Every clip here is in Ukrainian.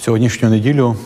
Сьогоднішню неділю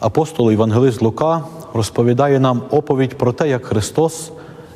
апостол Євангелист Лука розповідає нам оповідь про те, як Христос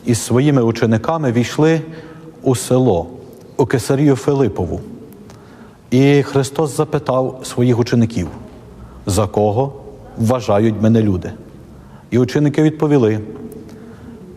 із своїми учениками війшли у село, у Кесарію Филипову. І Христос запитав своїх учеників, за кого вважають мене люди. І ученики відповіли: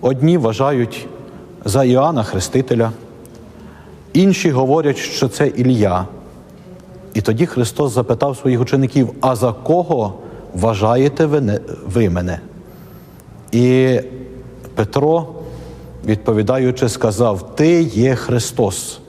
одні вважають за Іоанна Хрестителя, інші говорять, що це Ілля. І тоді Христос запитав своїх учеників: а за кого вважаєте ви, мене? І Петро, відповідаючи, сказав: Ти є Христос.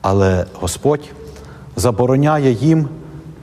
Але Господь забороняє їм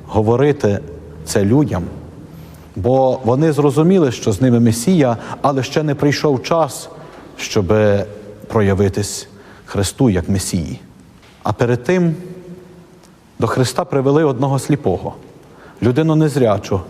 говорити це людям, бо вони зрозуміли, що з ними Месія, але ще не прийшов час, щоб проявитись Христу як Месії. А перед тим до Христа привели одного сліпого, людину незрячу.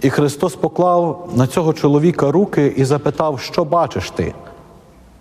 І Христос поклав на цього чоловіка руки і запитав, що бачиш ти?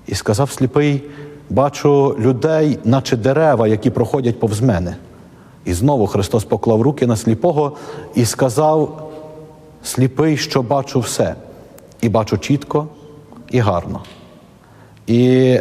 І сказав сліпий: бачу людей, наче дерева, які проходять повз мене. І знову Христос поклав руки на сліпого і сказав: сліпий, що бачу все, і бачу чітко і гарно. І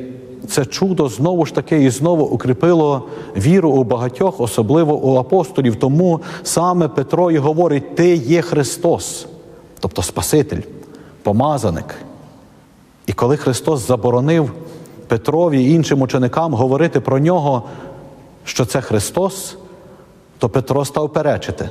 це чудо знову ж таки і знову укріпило віру у багатьох, особливо у апостолів. Тому саме Петро і говорить: Ти є Христос, тобто Спаситель, помазаник. І коли Христос заборонив Петрові і іншим ученикам говорити про нього, що це Христос, то Петро став перечити.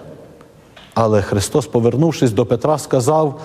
Але Христос, повернувшись до Петра, сказав: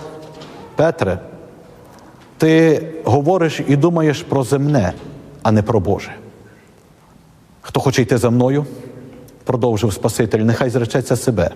Петре, ти говориш і думаєш про земне, а не про Боже. Хто хоче йти за мною, продовжив Спаситель, нехай зречеться себе,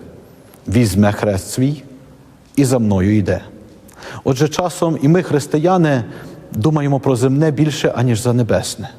візьме хрест свій і за мною йде. Отже, часом і ми, християни, думаємо про земне більше, аніж за небесне.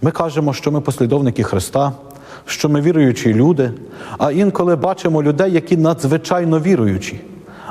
Ми кажемо, що ми послідовники Христа, що ми віруючі люди, а інколи бачимо людей, які надзвичайно віруючі,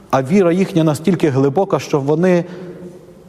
а віра їхня настільки глибока, що вони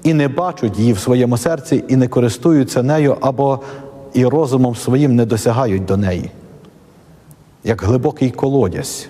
і не бачать її в своєму серці, і не користуються нею, або і розумом своїм не досягають до неї. Як глибокий колодязь.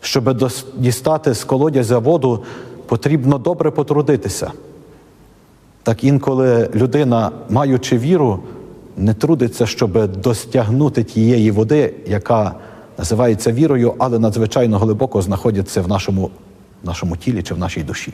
Щоб дістати з колодязя воду, потрібно добре потрудитися. Так інколи людина, маючи віру, не трудиться, щоб достягнути тієї води, яка називається вірою, але надзвичайно глибоко знаходиться в нашому, нашому тілі чи в нашій душі.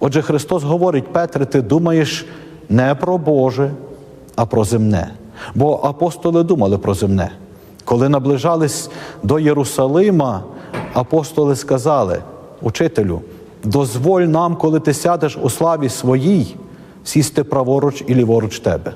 Отже, Христос говорить, Петре, ти думаєш не про Боже, а про земне. Бо апостоли думали про земне. Коли наближались до Єрусалима, апостоли сказали, учителю, дозволь нам, коли ти сядеш у славі своїй, сісти праворуч і ліворуч тебе.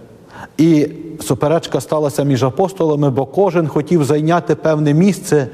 І суперечка сталася між апостолами, бо кожен хотів зайняти певне місце,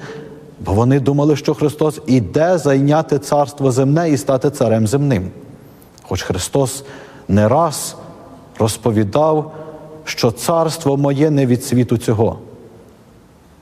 бо вони думали, що Христос іде зайняти царство земне і стати царем земним. Хоч Христос не раз розповідав, що царство моє не від світу цього.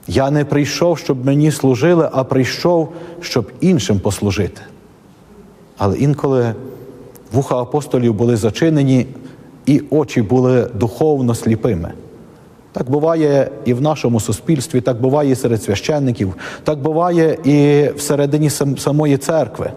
Я не прийшов, щоб мені служили, а прийшов, щоб іншим послужити. Але інколи вуха апостолів були зачинені, і очі були духовно сліпими. Так буває і в нашому суспільстві, так буває і серед священників, так буває і всередині сам- самої церкви.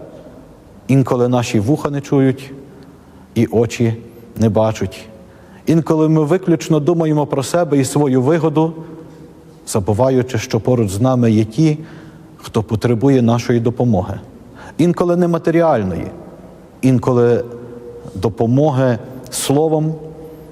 Інколи наші вуха не чують, і очі не бачать. Інколи ми виключно думаємо про себе і свою вигоду, забуваючи, що поруч з нами є ті, хто потребує нашої допомоги. Інколи нематеріальної, інколи допомоги словом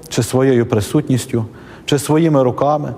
чи своєю присутністю, чи своїми руками.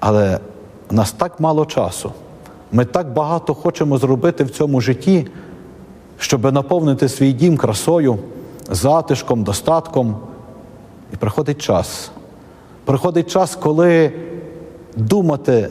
Але в нас так мало часу. Ми так багато хочемо зробити в цьому житті, щоб наповнити свій дім красою, затишком, достатком. І приходить час. Приходить час, коли думати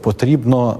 потрібно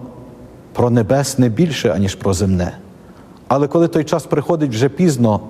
про небесне більше, аніж про земне. Але коли той час приходить вже пізно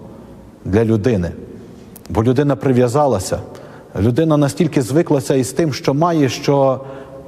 для людини, бо людина прив'язалася, людина настільки звиклася із тим, що має, що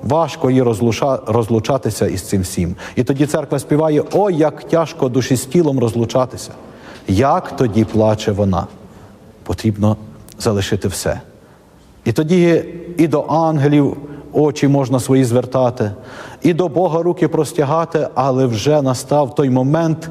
важко їй розлуша- розлучатися із цим всім. І тоді церква співає: Ой, як тяжко душі з тілом розлучатися. Як тоді плаче вона? Потрібно залишити все. І тоді і до ангелів очі можна свої звертати, і до Бога руки простягати, але вже настав той момент,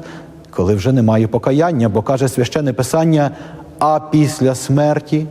коли вже немає покаяння, бо каже священне Писання, а після смерті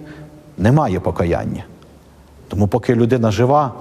немає покаяння. Тому, поки людина жива,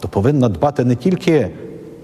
то повинна дбати не тільки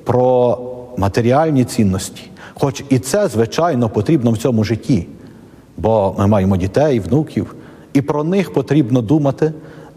про матеріальні цінності, хоч і це, звичайно, потрібно в цьому житті, бо ми маємо дітей, внуків, і про них потрібно думати,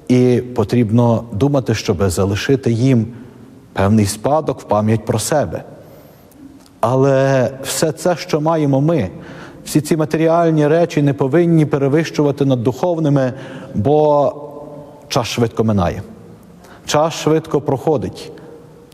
і потрібно думати, щоб залишити їм певний спадок в пам'ять про себе. Але все це, що маємо ми, всі ці матеріальні речі не повинні перевищувати над духовними, бо час швидко минає, час швидко проходить.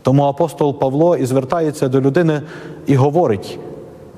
Тому апостол Павло і звертається до людини і говорить: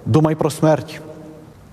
думай про смерть,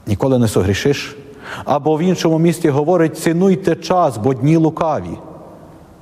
ніколи не согрішиш. Або в іншому місті говорить: цінуйте час, бо дні лукаві.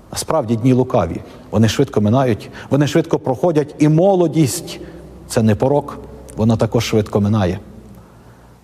А справді дні лукаві. Вони швидко минають, вони швидко проходять, і молодість це не порок, вона також швидко минає.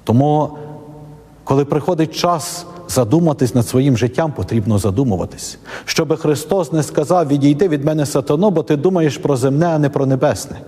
Тому, коли приходить час задуматись над своїм життям, потрібно задумуватись. Щоби Христос не сказав: відійди від мене сатано, бо ти думаєш про земне, а не про небесне.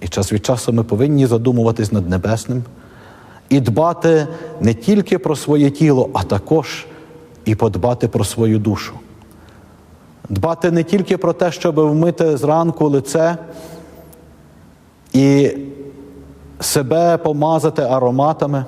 І час від часу ми повинні задумуватись над небесним і дбати не тільки про своє тіло, а також і подбати про свою душу. Дбати не тільки про те, щоб вмити зранку лице і себе помазати ароматами,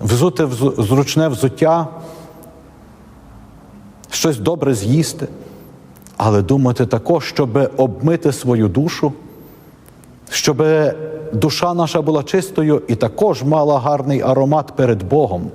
взути взу- зручне взуття, щось добре з'їсти, але думати також, щоб обмити свою душу, щоб душа наша була чистою і також мала гарний аромат перед Богом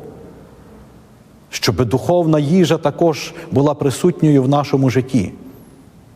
щоб духовна їжа також була присутньою в нашому житті.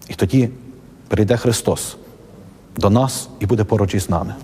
І тоді прийде Христос до нас і буде поруч із нами.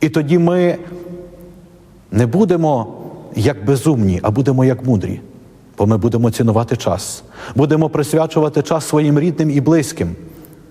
І тоді ми не будемо як безумні, а будемо як мудрі, бо ми будемо цінувати час, будемо присвячувати час своїм рідним і близьким,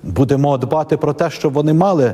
будемо дбати про те, щоб вони мали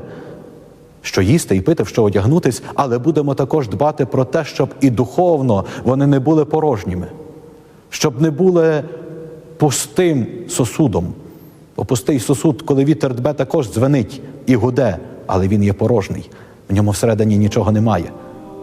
що їсти і пити, в що одягнутись, але будемо також дбати про те, щоб і духовно вони не були порожніми, щоб не були пустим сосудом. Бо пустий сосуд, коли вітер дбе, також дзвенить і гуде, але він є порожній. В ньому всередині нічого немає.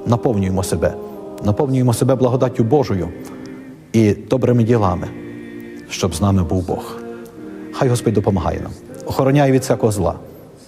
Наповнюємо себе, наповнюємо себе благодаттю Божою і добрими ділами, щоб з нами був Бог. Хай Господь допомагає нам, охороняє від всякого зла,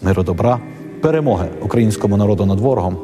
миру добра, перемоги українському народу над ворогом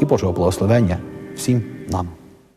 і Божого благословення всім нам.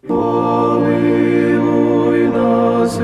Помилуй нас,